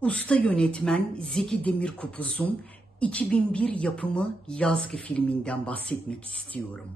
Usta yönetmen Zeki Demirkubuz'un 2001 yapımı Yazgı filminden bahsetmek istiyorum.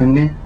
Anne.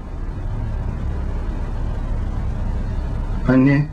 Anne.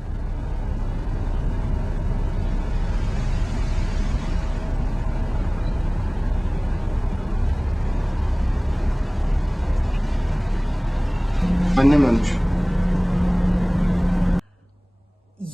Annem ölmüş.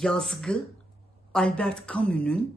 Yazgı Albert Camus'un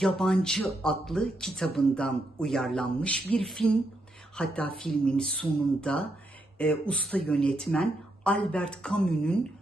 Yabancı adlı kitabından uyarlanmış bir film. Hatta filmin sonunda e, usta yönetmen Albert Camus'un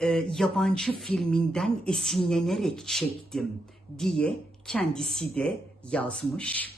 e, yabancı filminden esinlenerek çektim diye kendisi de yazmış.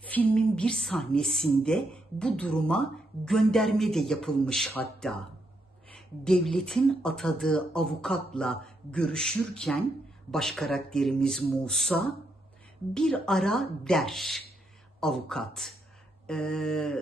Filmin bir sahnesinde bu duruma gönderme de yapılmış hatta devletin atadığı avukatla görüşürken baş karakterimiz Musa bir ara der avukat. Ee,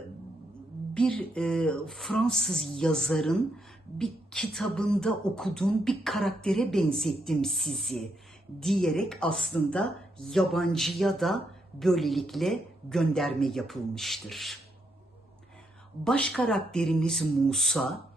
bir e, Fransız yazarın bir kitabında okuduğum bir karaktere benzettim sizi diyerek aslında yabancıya da böylelikle gönderme yapılmıştır. Baş karakterimiz Musa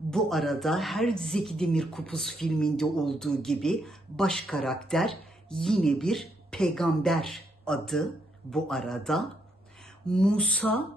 bu arada her Zeki Demirkubuz filminde olduğu gibi baş karakter yine bir peygamber adı bu arada. Musa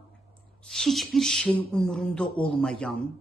hiçbir şey umurunda olmayan,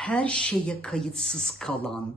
her şeye kayıtsız kalan,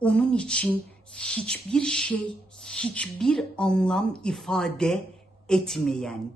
onun için hiçbir şey, hiçbir anlam ifade etmeyen,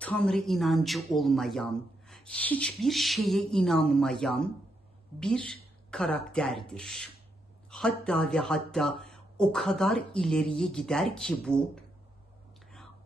Tanrı inancı olmayan, hiçbir şeye inanmayan bir karakterdir. Hatta ve hatta o kadar ileriye gider ki bu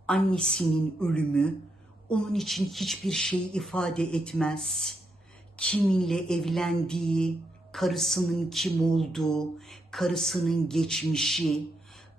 annesinin ölümü onun için hiçbir şey ifade etmez. Kiminle evlendiği, karısının kim olduğu, karısının geçmişi,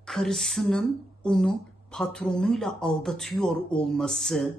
karısının onu patronuyla aldatıyor olması,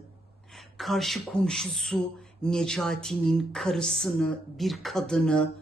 karşı komşusu Necati'nin karısını, bir kadını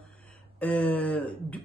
e,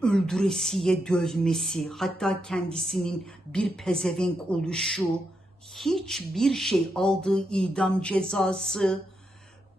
öldüresiye dövmesi, hatta kendisinin bir pezevenk oluşu, hiçbir şey aldığı idam cezası,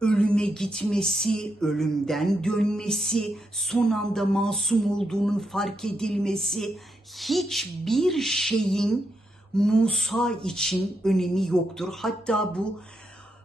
ölüme gitmesi, ölümden dönmesi, son anda masum olduğunun fark edilmesi, hiçbir şeyin Musa için önemi yoktur. Hatta bu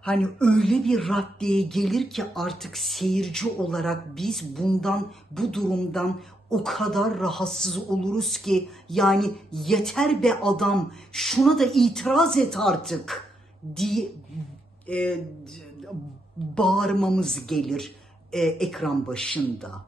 hani öyle bir raddeye gelir ki artık seyirci olarak biz bundan, bu durumdan o kadar rahatsız oluruz ki yani yeter be adam şuna da itiraz et artık diye e, bağırmamız gelir e, ekran başında.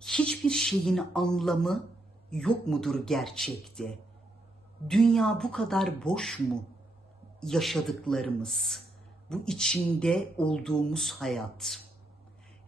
Hiçbir şeyin anlamı yok mudur gerçekte? Dünya bu kadar boş mu? Yaşadıklarımız, bu içinde olduğumuz hayat.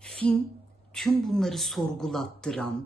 Film tüm bunları sorgulattıran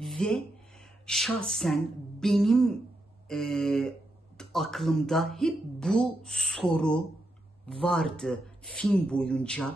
ve şahsen benim e, aklımda hep bu soru vardı film boyunca.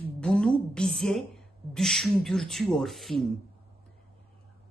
Bunu bize düşündürtüyor film.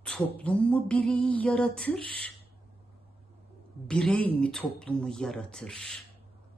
Toplum mu bireyi yaratır? Birey mi toplumu yaratır?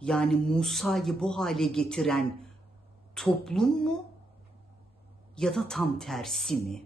Yani Musa'yı bu hale getiren toplum mu ya da tam tersi mi?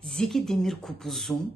Zeki Demirkubuz'un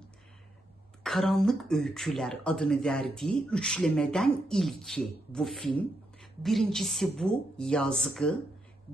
Karanlık Öyküler adını verdiği üçlemeden ilki bu film. Birincisi bu yazgı,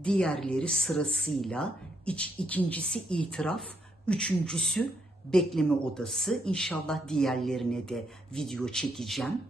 diğerleri sırasıyla iç, ikincisi itiraf, üçüncüsü bekleme odası. İnşallah diğerlerine de video çekeceğim.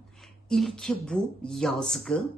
İlki bu yazgı.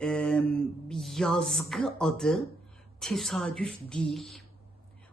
Ee, yazgı adı tesadüf değil.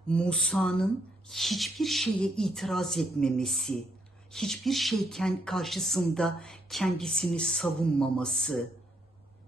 Musa'nın hiçbir şeye itiraz etmemesi, hiçbir şeyken karşısında kendisini savunmaması,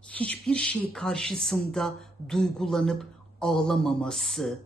hiçbir şey karşısında duygulanıp ağlamaması,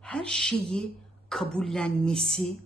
her şeyi kabullenmesi,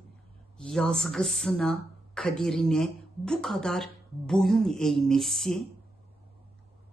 yazgısına, kaderine bu kadar boyun eğmesi,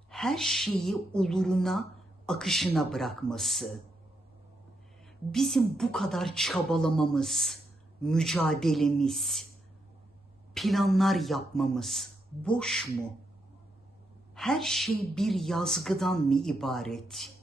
her şeyi oluruna, akışına bırakması. Bizim bu kadar çabalamamız, mücadelemiz, planlar yapmamız boş mu? Her şey bir yazgıdan mı ibaret?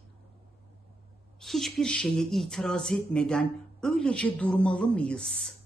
Hiçbir şeye itiraz etmeden öylece durmalı mıyız?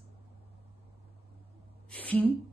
Film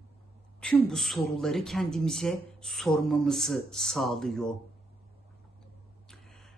tüm bu soruları kendimize sormamızı sağlıyor.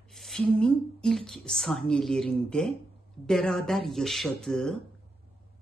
Filmin ilk sahnelerinde beraber yaşadığı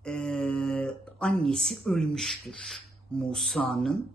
eee, annesi ölmüştür Musa'nın.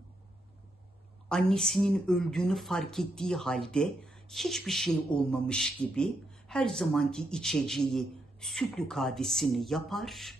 Annesinin öldüğünü fark ettiği halde hiçbir şey olmamış gibi her zamanki içeceği sütlü kahvesini yapar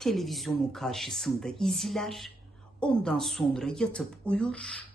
televizyonun karşısında izler, ondan sonra yatıp uyur,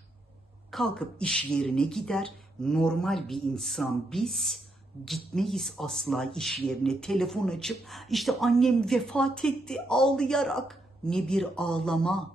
kalkıp iş yerine gider. Normal bir insan biz gitmeyiz asla iş yerine telefon açıp işte annem vefat etti ağlayarak ne bir ağlama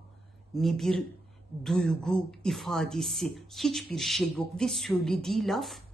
ne bir duygu ifadesi hiçbir şey yok ve söylediği laf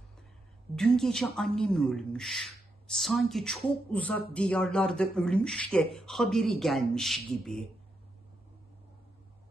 Dün gece annem ölmüş. Sanki çok uzak diyarlarda ölmüş de haberi gelmiş gibi.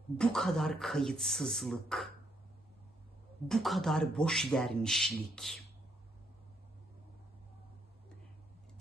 Bu kadar kayıtsızlık, bu kadar boş vermişlik.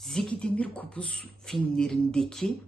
Zeki Demirkubuz filmlerindeki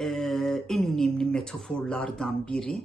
eee, en önemli metaforlardan biri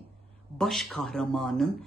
baş kahramanın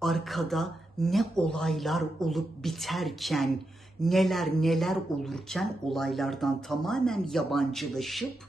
arkada ne olaylar olup biterken, neler neler olurken olaylardan tamamen yabancılaşıp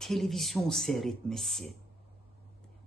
televizyon seyretmesi.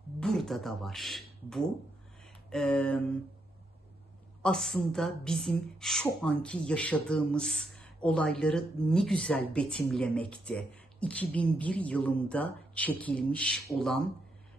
Burada da var bu. Eee, aslında bizim şu anki yaşadığımız olayları ne güzel betimlemekte. 2001 yılında çekilmiş olan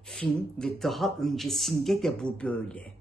film ve daha öncesinde de bu böyle.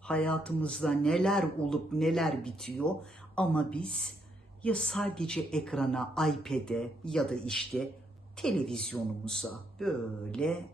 Hayatımızda neler olup neler bitiyor ama biz ya sadece ekrana, iPad'e ya da işte televizyonumuza böyle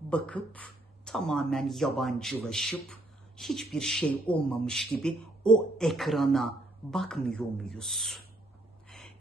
bakıp tamamen yabancılaşıp hiçbir şey olmamış gibi o ekrana bakmıyor muyuz?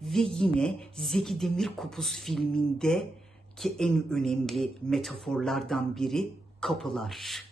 Ve yine Zeki Demirkubuz filminde ki en önemli metaforlardan biri kapılar.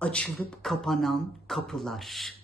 Açılıp kapanan kapılar,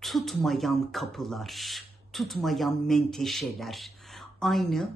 tutmayan kapılar, tutmayan menteşeler. Aynı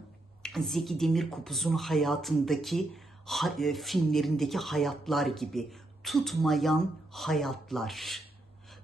Zeki Demirkubuz'un hayatındaki ha- e, filmlerindeki hayatlar gibi tutmayan hayatlar.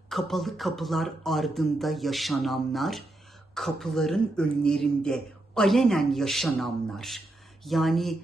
Kapalı kapılar ardında yaşananlar, kapıların önlerinde alenen yaşananlar. Yani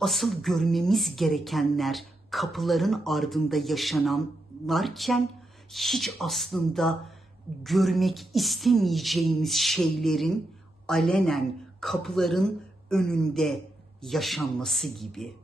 asıl görmemiz gerekenler kapıların ardında yaşananlarken hiç aslında görmek istemeyeceğimiz şeylerin alenen kapıların önünde yaşanması gibi.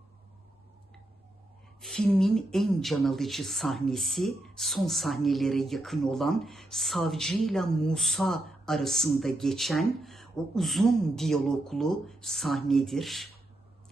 Filmin en can alıcı sahnesi son sahnelere yakın olan savcıyla Musa arasında geçen o uzun diyaloglu sahnedir.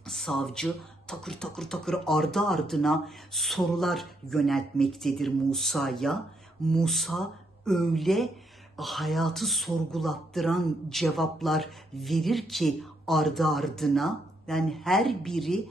Savcı takır takır takır ardı ardına sorular yöneltmektedir Musa'ya. Musa öyle hayatı sorgulattıran cevaplar verir ki ardı ardına yani her biri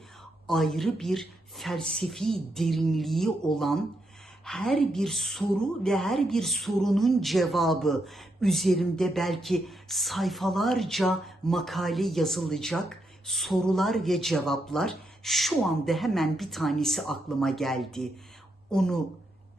ayrı bir felsefi derinliği olan her bir soru ve her bir sorunun cevabı üzerinde belki sayfalarca makale yazılacak sorular ve cevaplar şu anda hemen bir tanesi aklıma geldi. Onu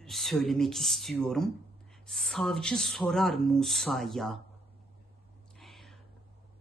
söylemek istiyorum. Savcı sorar Musa'ya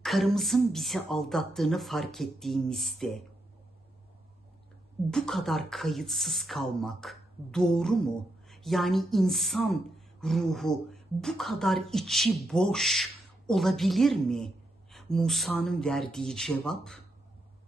karımızın bizi aldattığını fark ettiğimizde bu kadar kayıtsız kalmak doğru mu? Yani insan ruhu bu kadar içi boş olabilir mi? Musa'nın verdiği cevap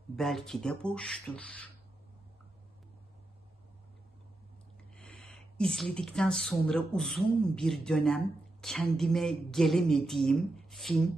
belki de boştur. izledikten sonra uzun bir dönem kendime gelemediğim film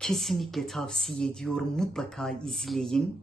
kesinlikle tavsiye ediyorum. Mutlaka izleyin.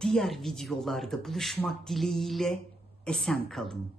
Diğer videolarda buluşmak dileğiyle esen kalın.